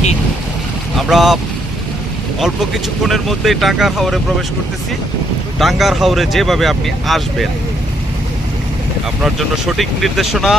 কি আমরা অল্প কিছুক্ষণের মধ্যেই টাঙ্গার হাওরে প্রবেশ করতেছি। টাঙ্গার হাওরে যেভাবে আপনি আসবেন, আপনার জন্য সঠিক নির্দেশনা।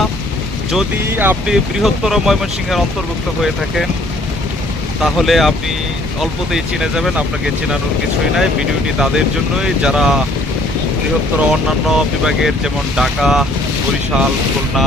যদি আপনি বৃহত্তর ময়মনসিংহের অন্তর্ভুক্ত হয়ে থাকেন, তাহলে আপনি অল্পতেই চিনে যাবেন, আপনাকে চেনানোর কিছুই নাই। ভিডিওটি তাদের জন্যই। যারা বৃহত্তর অন্যান্য বিভাগের, যেমন ঢাকা, বরিশাল, খুলনা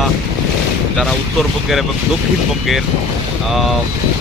যারা উত্তরবঙ্গের এবং দক্ষিণবঙ্গের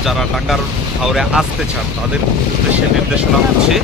যারা টাঙ্গার হাওরে আসতে চান, তাদের উদ্দেশ্যে নির্দেশনা হচ্ছে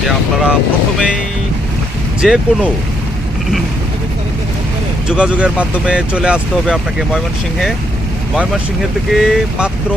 যে আপনারা প্রথমেই যে কোনো যোগাযোগের মাধ্যমে চলে আসতে হবে আপনাকে ময়মনসিংহে। ময়মনসিংহে থেকে মাত্র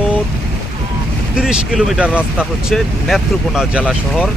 তিরিশ কিলোমিটার রাস্তা হচ্ছে নেত্রকোনা জেলা শহর।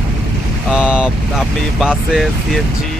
আপনি বাসে, সিএনজি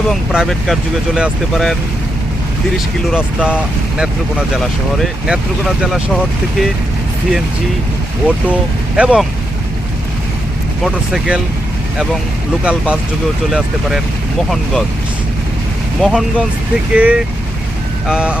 এবং প্রাইভেট কার যুগে চলে আসতে পারেন। তিরিশ কিলো রাস্তা নেত্রকোনা জেলা শহরে। নেত্রকোনা জেলা শহর থেকে সিএনজি অটো এবং মোটরসাইকেল এবং লোকাল বাস যুগেও চলে আসতে পারেন মোহনগঞ্জ। মোহনগঞ্জ থেকে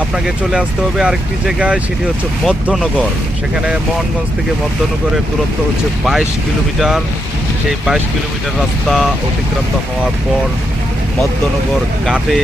আপনাকে চলে আসতে হবে আরেকটি জায়গায়, সেটি হচ্ছে মধ্যনগর। সেখানে মোহনগঞ্জ থেকে মধ্যনগরের দূরত্ব হচ্ছে বাইশ কিলোমিটার। সেই বাইশ কিলোমিটার রাস্তা অতিক্রান্ত হওয়ার পর মধ্যনগর ঘাটে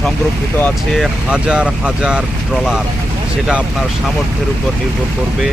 সংরক্ষিত আছে হাজার হাজার ট্রলার। সেটা আপনার সামর্থ্যের উপর নির্ভর করবে।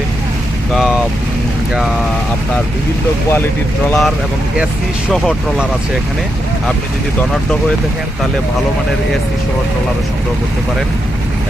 আপনার বিভিন্ন কোয়ালিটির ট্রলার এবং এসি সহ ট্রলার আছে এখানে। আপনি যদি ধনাঢ্য হয়ে থাকেন, তাহলে ভালো মানের এসি সহ ট্রলারও সংগ্রহ করতে পারেন।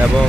এবং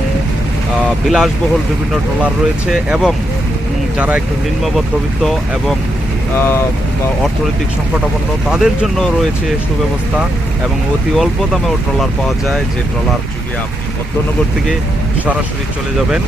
বিলাসবহুল বিভিন্ন ট্রলার রয়েছে এবং যারা একটু নিম্ন মধ্যবিত্ত এবং অর্থনৈতিক সংকটাপন্ন, তাদের জন্য রয়েছে সুব্যবস্থা এবং অতি অল্প দামেও ট্রলার পাওয়া যায়, যে ট্রলার যুগে আপনি মধ্যনগর থেকে সরাসরি চলে যাবেন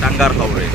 টাঙ্গার হাওড়ে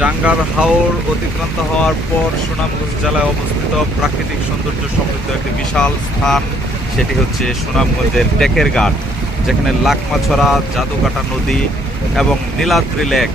টাঙ্গার হাওর অতিক্রান্ত হওয়ার পর সুনামগঞ্জ জেলায় অবস্থিত প্রাকৃতিক সৌন্দর্য সমৃদ্ধ একটি বিশাল স্থান, সেটি হচ্ছে সুনামগঞ্জের টেকের ঘাট, যেখানে লাকমাছড়া, জাদুকাটা নদী এবং নীলাদ্রি লেক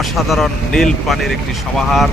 অসাধারণ নীল পানির একটি সমাহার।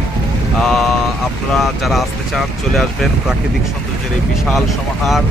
আপনারা যারা আসতে চান, চলে আসবেন প্রাকৃতিক সৌন্দর্যের এই বিশাল সমাহার।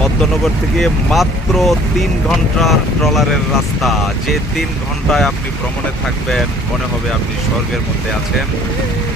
মধ্যনগর থেকে মাত্র তিন ঘণ্টার ট্রলারের রাস্তা। যে তিন ঘন্টায় আপনি ভ্রমণে থাকবেন, মনে হবে আপনি স্বর্গের মধ্যে আছেন।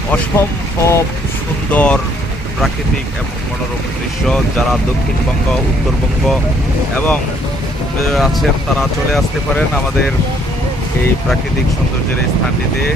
অসম্ভব সুন্দর প্রাকৃতিক এবং মনোরম দৃশ্য। যারা দক্ষিণবঙ্গ, উত্তরবঙ্গ এবং আছেন, তারা চলে আসতে পারেন আমাদের এই প্রাকৃতিক সৌন্দর্যের এই স্থানটিতে।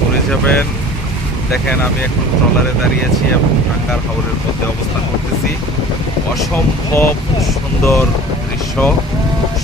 ঘুরে যাবেন। দেখেন, আমি এখন ট্রলারে দাঁড়িয়েছি এবং টাঙ্গার হাওরের মধ্যে অবস্থান করতেছি। অসম্ভব সুন্দর দৃশ্য।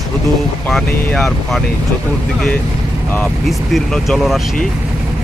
শুধু পানি আর পানি, চতুর্দিকে বিস্তীর্ণ জলরাশি।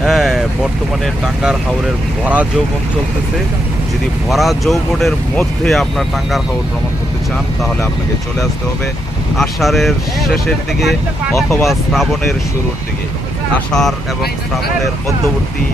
হ্যাঁ বর্তমানে টাঙ্গার হাওরের ভরা যৌবন চলতেছে। যদি ভরা যৌবনের মধ্যে আপনার টাঙ্গার হাওর ভ্রমণ করতে চান, তাহলে আপনাকে চলে আসতে হবে আষাঢ়ের শেষের দিকে অথবা শ্রাবণের শুরুর দিকে। আষাঢ় এবং শ্রাবণের মধ্যবর্তী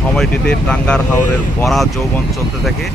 সময়টিতে টাঙ্গার হাওরের ভরা যৌবন চলতে থাকে।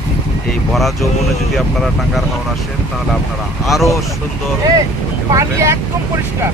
এই ভরা যৌবনে যদি আপনারা টাঙ্গার হাওর আসেন তাহলে আপনারা আরও সুন্দর। একদম পরিষ্কার।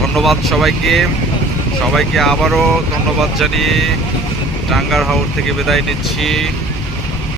ধন্যবাদ সবাইকে। সবাইকে আবারও ধন্যবাদ জানিয়ে টাঙ্গার হাওর থেকে বিদায় নিচ্ছি।